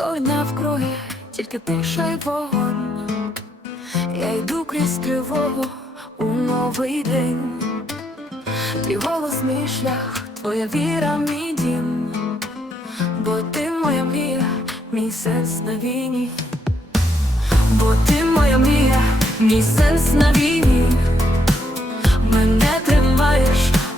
коли навкруги тільки тиша й вогонь. Я йду крізь тривогу у новий день. Твій голос мій шлях, твоя віра, мій дім, бо ти моя мрія, мій сенс на війні, бо ти моя мрія, мій сенс на війні,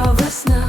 тиха весна.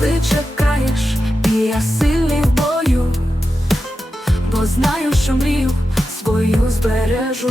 Ти чекаєш, і я сильний в бою, бо знаю, що мрію свою збережу.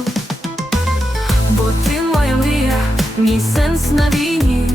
Бо ти моя мрія, мій сенс на війні,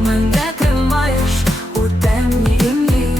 мене тримаєш у темній імлі.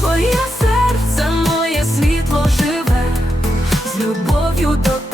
Твоє серце, моє світло живе, з любов'ю до тебе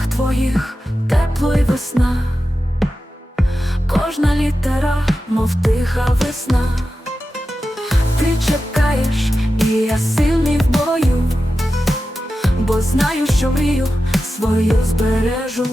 листах твоїх тепло й весна, кожна літера, мов тиха весна. Ти чекаєш, і я сильний в бою, бо знаю, що мрію свою збережу.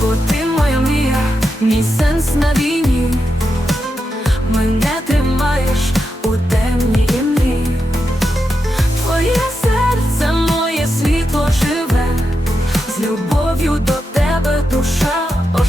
Бо ти моя мрія, мій сенс на війні, мене тримаєш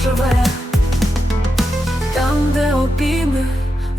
оживе. Там, де обійми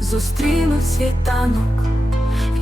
зустріну світанок,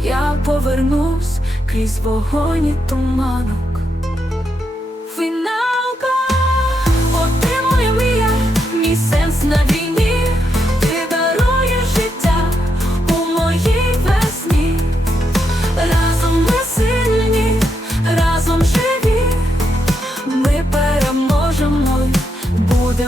я повернусь крізь вогонь і туманок.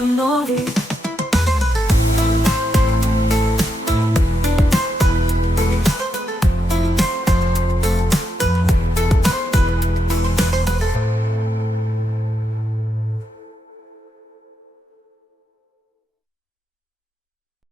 Ми нові.